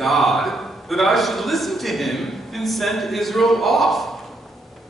God that I should listen to him and send Israel off?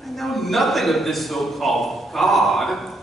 I know nothing of this so-called God,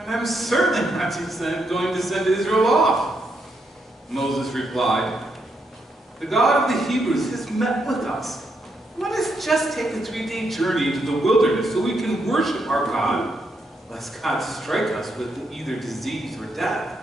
and I'm certainly not going to send Israel off. Moses replied, The God of the Hebrews has met with us. Let us just take a three-day journey into the wilderness so we can worship our God, lest God strike us with either disease or death.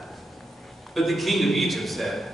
But the king of Egypt said,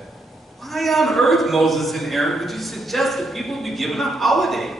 Why on earth, Moses and Aaron, would you suggest that people be given a holiday?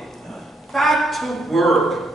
Back to work.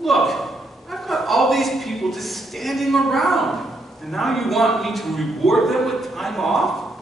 Look, I've got all these people just standing around, and now you want me to reward them with time off?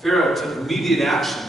Pharaoh took immediate action.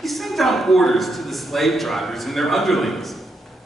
He sent down orders to the slave drivers and their underlings.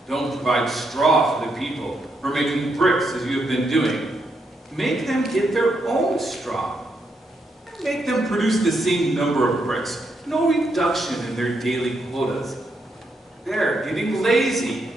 Don't provide straw for the people for making bricks as you have been doing. Make them get their own straw. Make them produce the same number of bricks. No reduction in their daily quotas. They're getting lazy.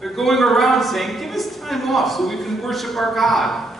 They're going around saying, give us time off so we can worship our God.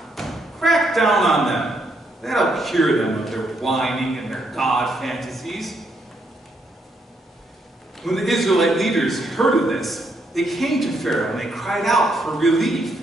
Crack down on them. That'll cure them of their whining and their God fantasies. When the Israelite leaders heard of this, they came to Pharaoh and they cried out for relief.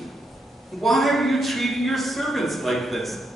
Why are you treating your servants like this?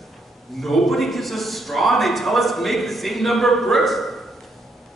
Nobody gives us straw and they tell us to make the same number of bricks.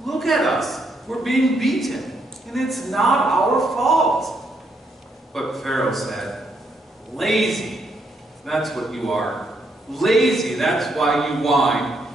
Look at us. We're being beaten, and it's not our fault. But Pharaoh said, Lazy, that's what you are. Lazy, that's why you whine.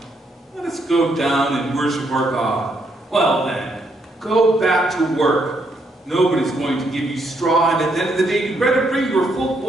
Let us go down and worship our God. Well then, go back to work. Nobody's going to give you straw, and at the end of the day, you better bring your full.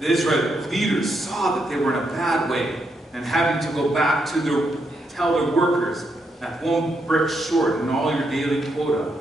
The Israelite leaders saw that they were in a bad way, and having to go back to their, tell their workers that one brick short in all your daily quota.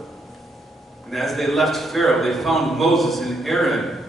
And as they left Pharaoh, they found Moses and Aaron.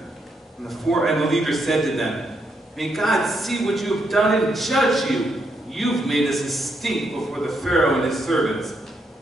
And the four and the leaders said to them, May God see what you have done and judge you. You've made us a stink before the Pharaoh and his servants.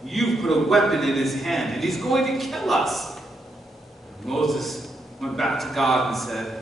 You've put a weapon in his hand, and he's going to kill us. And Moses went back to God and said,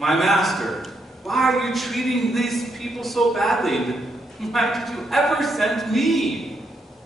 My master, why are you treating these people so badly? Why did you ever send me?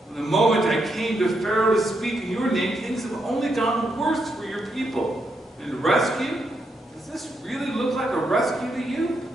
From the moment I came to Pharaoh to speak in your name, things have only gone worse for your people. And rescue? Does this really look like a rescue to you?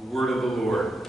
The word of the Lord.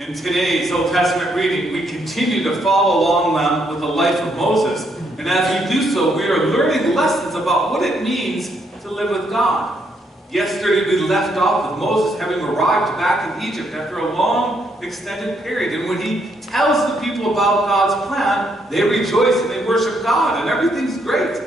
In today's Old Testament reading, we continue to follow along with the life of Moses. And as we do so, we are learning lessons about what it means to live with God. Yesterday we left off with Moses having arrived back in Egypt after a long, extended period. And when he tells the people about God's plan, they rejoice and they worship God, and everything's great.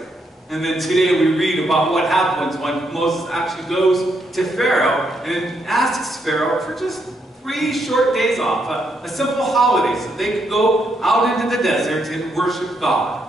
And then today we read about what happens when Moses actually goes to Pharaoh and asks Pharaoh for just three short days off, a, a simple holiday, so they could go out into the desert and worship God.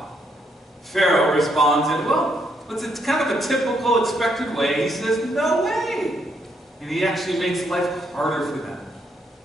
Pharaoh responds in, well, it's kind of a typical expected way. He says, no way. And he actually makes life harder for them.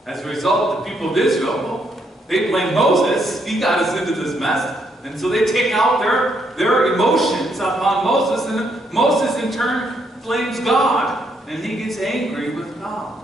As a result, the people of Israel, well, they blame Moses. He got us into this mess. And so they take out their, their emotions upon Moses, and Moses in turn blames God, and he gets angry with God.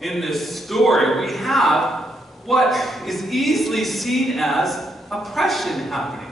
In this story, we have what is easily seen as oppression happening.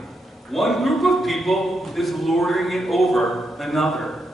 One group of people is lording it over another.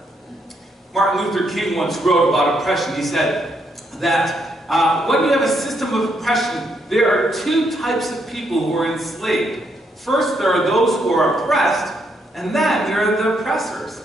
Martin Luther King once wrote about oppression. He said that uh, when you have a system of oppression, there are two types of people who are enslaved. First, there are those who are oppressed, and then there are the oppressors.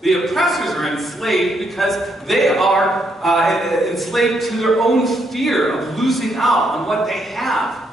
The oppressors are enslaved because they are uh, enslaved to their own fear of losing out on what they have.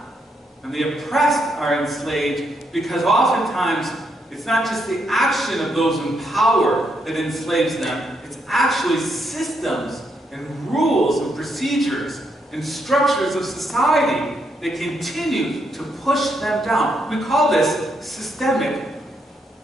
And the oppressed are enslaved because oftentimes it's not just the action of those in power that enslaves them, it's actually systems and rules and procedures and structures of society that continue to push them down. We call this systemic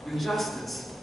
injustice.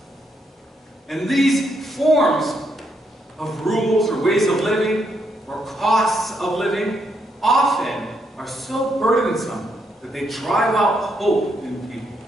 And these forms of rules or ways of living or costs of living often are so burdensome that they drive out hope in people.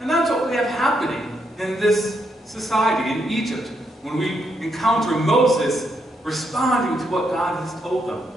And that's what we have happening in this society, in Egypt, when we encounter Moses responding to what God has told them.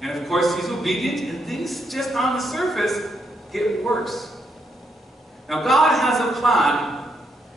And of course, he's obedient, and things just on the surface get worse. Now, God has a plan.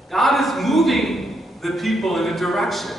God is moving the people in a direction.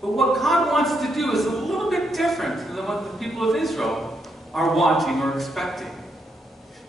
But what God wants to do is a little bit different than what the people of Israel are wanting or expecting.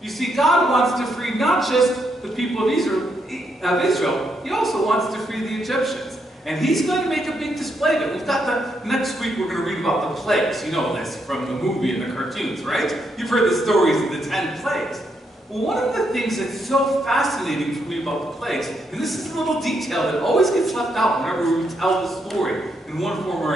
You see, God wants to free not just the people of Israel, He also wants to free the Egyptians. And He's going to make a big display of it. We've got the, next week we're going to read about the plagues. You know this from the movie and the cartoons, right? You've heard the stories of the ten plagues. Well, one of the things that's so fascinating for me about the plagues, and this is a little detail that always gets left out whenever we tell the story in one form or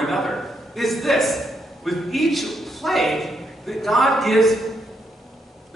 another, is this. With each plague, that God gives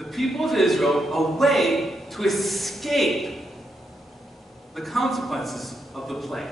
people of Israel a way to escape the consequences of the plague.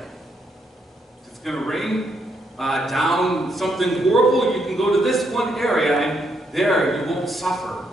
If it's going to rain uh, down something horrible, you can go to this one area and there you won't suffer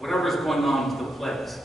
whatever is going on with the plagues.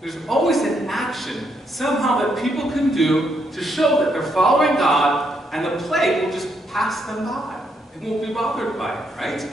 There's always an action somehow that people can do to show that they're following God and the plague will just pass them by. They won't be bothered by it, right?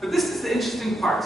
But this is the interesting part.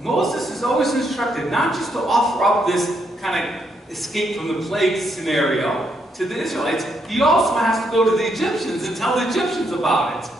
Moses is always instructed not just to offer up this kind of escape from the plague scenario to the Israelites, he also has to go to the Egyptians and tell the Egyptians about it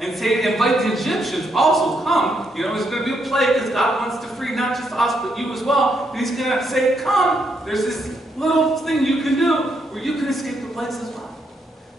and say, invite the Egyptians also come. You know, there's going to be a plague because God wants to free not just us, but you as well. And he's going to say, come. There's this little thing you can do where you can escape the plagues as well.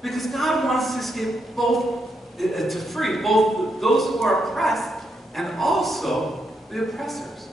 Because God wants to escape both, uh, to free both those who are oppressed and also the oppressors.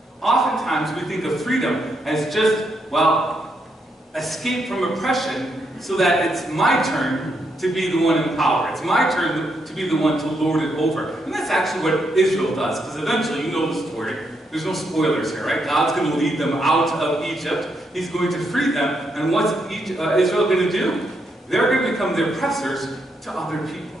Oftentimes we think of freedom as just, well, escape from oppression so that it's my turn to be the one in power. It's my turn to be the one to lord it over. And that's actually what Israel does, because eventually, you know the story. There's no spoilers here, right? God's going to lead them out of Egypt. He's going to free them. And what's uh, Israel going to do? They're going to become the oppressors to other people.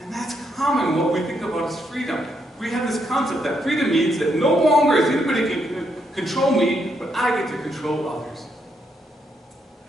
And that's common what we think about as freedom. We have this concept that freedom means that no longer is anybody can control me, but I get to control others.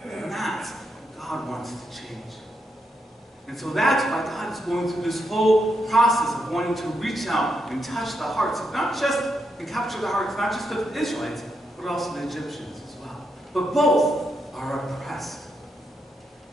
And that's what God wants to change. And so that's why God is going through this whole process of wanting to reach out and touch the hearts not just, and capture the hearts not just of the Israelites, but also the Egyptians as well. But both are oppressed.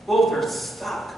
Both are stuck.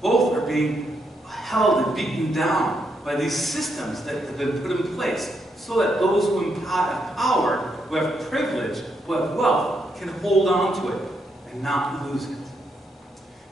Both are being held and beaten down by these systems that have been put in place so that those who have power, who have privilege, who have wealth, can hold on to it and not lose it.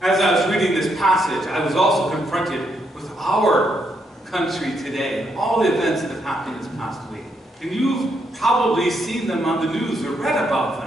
As I was reading this passage, I was also confronted with our country today all the events that have happened this past week. And you've probably seen them on the news or read about them.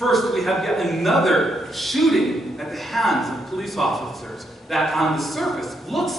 First, we have yet another shooting at the hands of police officers that on the surface looks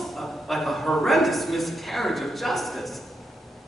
like a horrendous miscarriage of justice.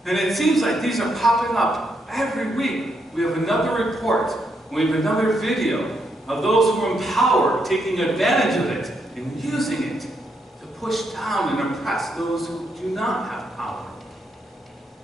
And it seems like these are popping up every week. We have another report, we have another video of those who are in power taking advantage of it and using it to push down and oppress those who do not have power.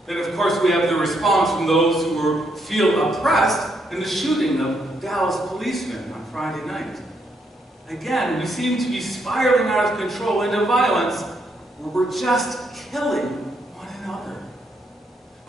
Then, of course, we have the response from those who feel oppressed in the shooting of Dallas policemen on Friday night. Again, we seem to be spiraling out of control into violence where we're just killing one another.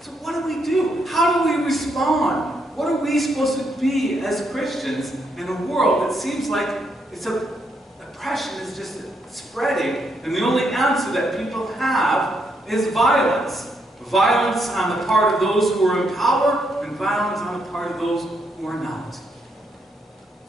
So what do we do? How do we respond? What are we supposed to be as Christians in a world that seems like it's a, oppression is just spreading, and the only answer that people have is violence. Violence on the part of those who are in power, and violence on the part of those who are not.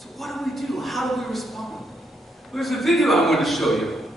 So what do we do? How do we respond? There's a video I want to show you,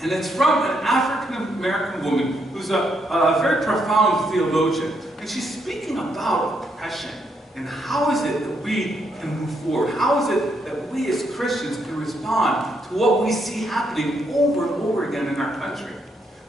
and it's from an African-American woman who's a, a very profound theologian, and she's speaking about oppression and how is it that we can move forward? How is it that we as Christians can respond to what we see happening over and over again in our country?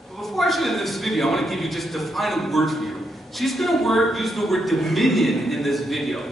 But before I show you this video, I want to give you just a final word for you. She's going to word, use the word dominion in this video.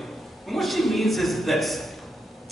And what she means is this.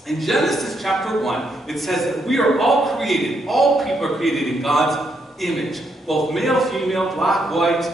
In Genesis chapter 1, it says that we are all created, all people are created in God's image. Both male, female, black, white,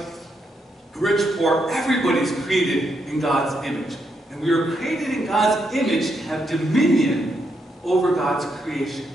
rich, poor, everybody's created in God's image. And we are created in God's image to have dominion over God's creation.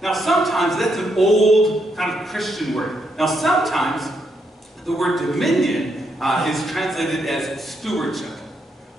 Now, sometimes that's an old kind of Christian word. Now, sometimes the word dominion uh, is translated as stewardship.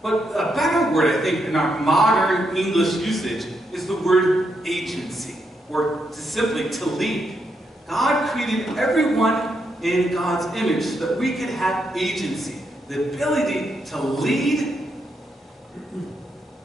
But a better word, I think, in our modern English usage is the word agency, or simply to lead. God created everyone in God's image so that we could have agency, the ability to lead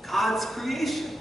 God's creation.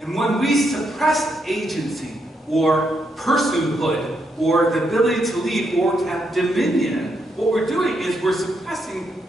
And when we suppress agency, or personhood, or the ability to lead, or to have dominion, what we're doing is we're suppressing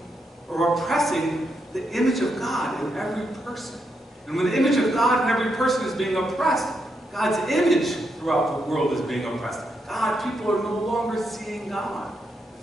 or oppressing the image of God in every person. And when the image of God in every person is being oppressed, God's image throughout the world is being oppressed. God, people are no longer seeing God.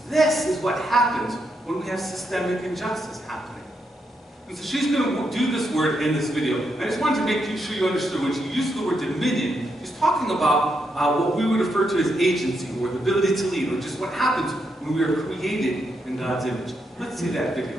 This is what happens when we have systemic injustice happening. And so she's going to do this word in this video. I just wanted to make sure you understood when she uses the word dominion, she's talking about uh, what we would refer to as agency or the ability to lead, or just what happens when we are created in God's image. Let's see that video.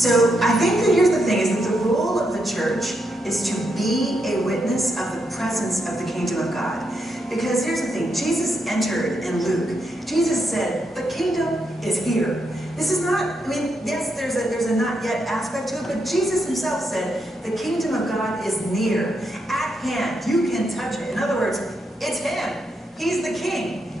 So I think that here's the thing, is that the role of the church is to be a witness of the presence of the kingdom of God. Because here's the thing, Jesus entered in Luke. Jesus said, the kingdom is here. This is not, I mean, yes, there's a, there's a not yet aspect to it, but Jesus himself said, the kingdom of God is near, at hand. You can touch it. In other words, it's him. He's the king.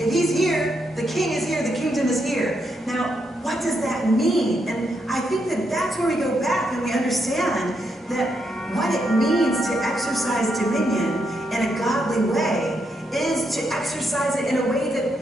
If he's here, the king is here, the kingdom is here. Now, what does that mean? And I think that that's where we go back and we understand that what it means to exercise dominion in a godly way is to exercise it in a way that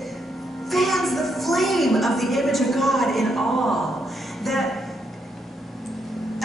fans the flame of the image of God in all, that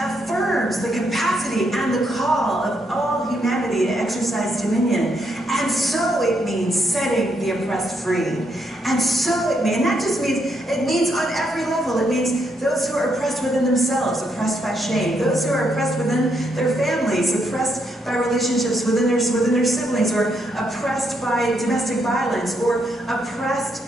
affirms the capacity and the call of all humanity to exercise dominion. And so it means setting the oppressed free. And so it means, and that just means, it means on every level. It means those who are oppressed within themselves, oppressed by shame. Those who are oppressed within their families, oppressed by relationships within their, within their siblings, or oppressed by domestic violence, or oppressed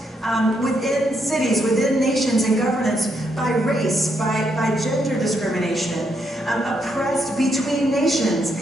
um, within cities, within nations and governance, by race, by, by gender discrimination, um, oppressed between nations.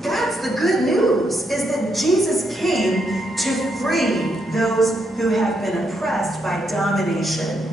That's the good news, is that Jesus came to free those who have been oppressed by domination,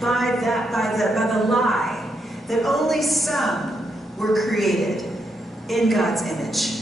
by, that, by, the, by the lie that only some were created in God's image.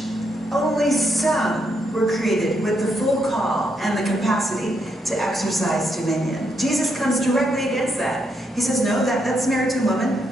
Only some were created with the full call and the capacity to exercise dominion. Jesus comes directly against that. He says, no, that, that Samaritan woman,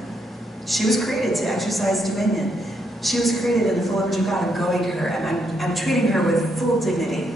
she was created to exercise dominion. She was created in the full image of God. I'm going to her. I'm, I'm, I'm treating her with full dignity.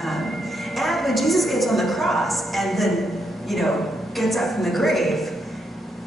Um, and when Jesus gets on the cross and then, you know, gets up from the grave,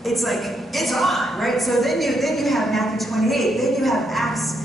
it's like, it's on, right? So then you then you have Matthew 28, then you have Acts, Acts 1.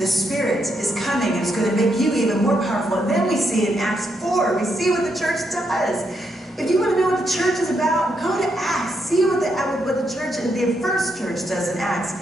The Spirit is coming and it's going to make you even more powerful. And then we see in Acts 4, we see what the church does. If you want to know what the church is about, go to Acts. See what the, what the church, and the first church does in Acts.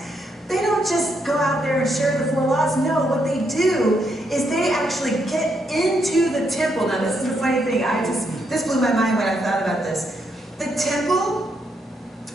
They don't just go out there and share the four laws. No, what they do is they actually get into the temple. Now, this is the funny thing. I just, this blew my mind when I thought about this. The temple,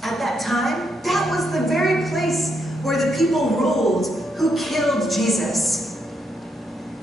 at that time, that was the very place where the people ruled who killed Jesus.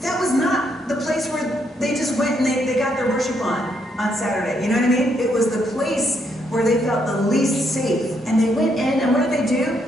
That was not the place where they just went and they, they got their worship on on Saturday. You know what I mean? It was the place where they felt the least safe. And they went in, and what did they do?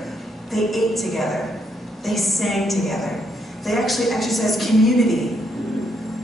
They ate together. They sang together. They actually exercised community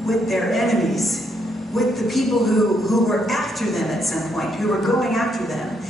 with their enemies, with the people who, who were after them at some point, who were going after them.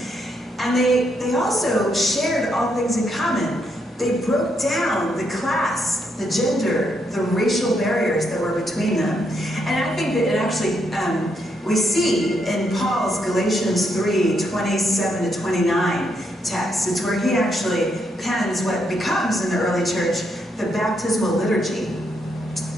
And they, they also shared all things in common. They broke down the class, the gender, the racial barriers that were between them. And I think that it actually, um, we see in Paul's Galatians 3, 27 to 29 text, it's where he actually pens what becomes in the early church the baptismal liturgy.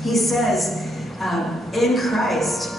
He says, um, in Christ,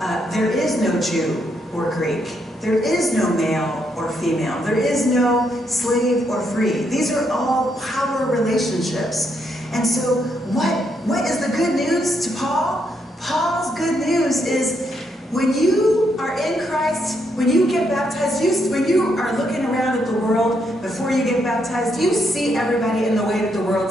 uh, there is no Jew or Greek. There is no male or female. There is no slave or free. These are all power relationships. And so, what, what is the good news to Paul? Paul's good news is when you are in Christ, when you get baptized, you, when you are looking around at the world before you get baptized, you see everybody in the way that the world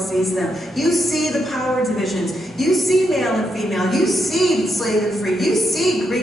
sees them. You see the power divisions. You see male and female. You see slave and free. You see Greek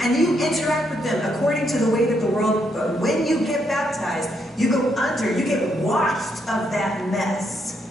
And you interact with them according to the way that the world, but when you get baptized, you go under, you get washed of that mess.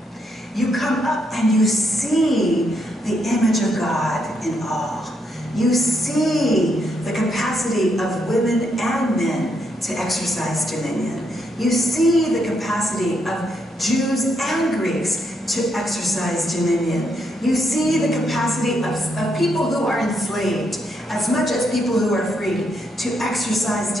You come up and you see the image of God in all. You see the capacity of women and men to exercise dominion. You see the capacity of Jews and Greeks to exercise dominion. You see the capacity of, of people who are enslaved, as much as people who are free, to exercise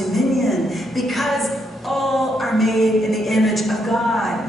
dominion because all are made in the image of God.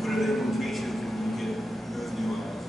What are the implications if you get those nuances?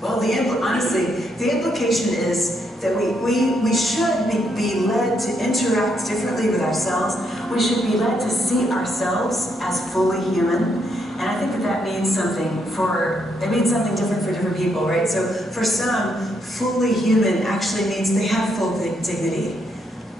Well, the impl- honestly, the implication is that we, we, we should be, be led to interact differently with ourselves. We should be led to see ourselves as fully human. And I think that that means something for, it means something different for different people, right? So for some, fully human actually means they have full dignity.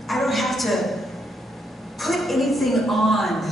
I don't have to put anything on.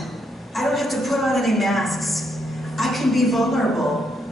I don't have to put on any masks. I can be vulnerable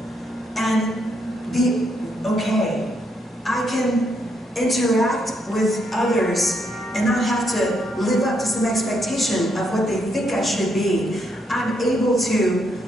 and be okay. I can interact with others and not have to live up to some expectation of what they think I should be. I'm able to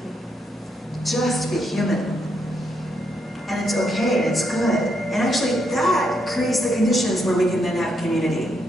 just be human. And it's okay and it's good. And actually, that creates the conditions where we can then have community.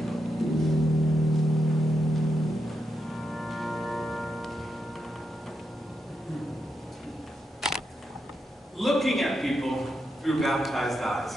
looking at people through baptized eyes.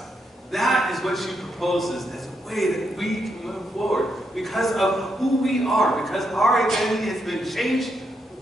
That is what she proposes as a way that we can move forward because of who we are, because our identity has been changed.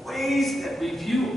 Ways that we view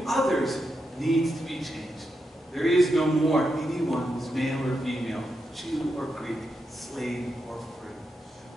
needs to be changed. There is no more anyone who's male or female, Jew or Greek, slave or free.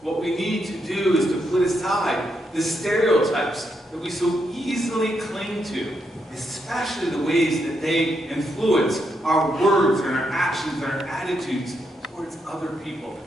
What we need to do is to put aside the stereotypes that we so easily cling to, especially the ways that they influence our words and our actions and our attitudes towards other people.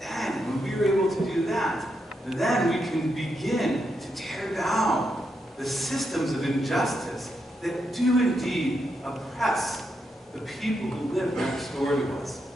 Then, when we are able to do that, then we can begin to tear down the systems of injustice that do indeed oppress the people who live next door to us.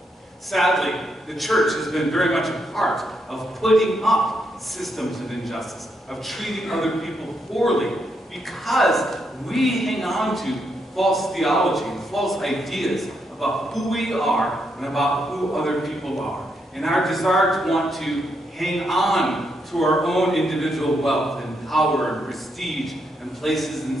Sadly, the church has been very much a part of putting up systems of injustice, of treating other people poorly, because we hang on to false theology and false ideas about who we are and about who other people are. And our desire to want to hang on to our own individual wealth and power and prestige and places in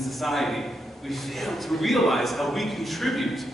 society, we fail to realize how we contribute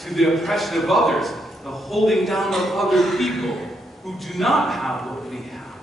to the oppression of others, the holding down of other people who do not have what we have.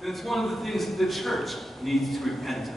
And it's one of the things that the church needs to repent of.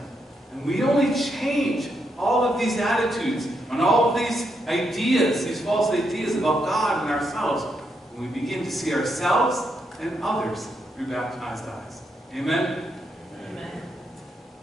And we only change all of these attitudes and all of these ideas, these false ideas about God and ourselves, when we begin to see ourselves and others through baptized eyes. Amen? Amen.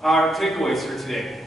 Our takeaways for today.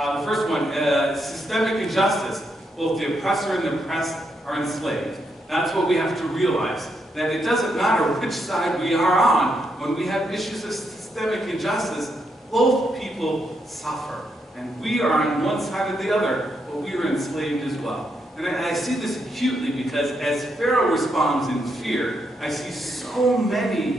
Uh, the first one, uh, systemic injustice. Both the oppressor and the oppressed are enslaved. That's what we have to realize. That it doesn't matter which side we are on. When we have issues of systemic injustice, both people suffer. And we are on one side or the other, but we are enslaved as well. And I, I see this acutely because as Pharaoh responds in fear, I see so many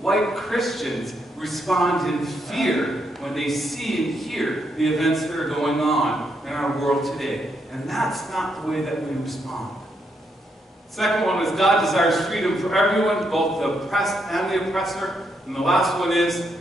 white Christians respond in fear when they see and hear the events that are going on in our world today. And that's not the way that we respond. Second one is God desires freedom for everyone, both the oppressed and the oppressor. And the last one is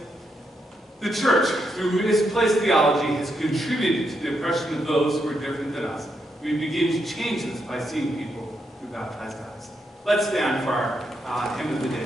the church, through misplaced theology, has contributed to the oppression of those who are different than us. We begin to change this by seeing people through baptized eyes. Let's stand for our uh, hymn of the day.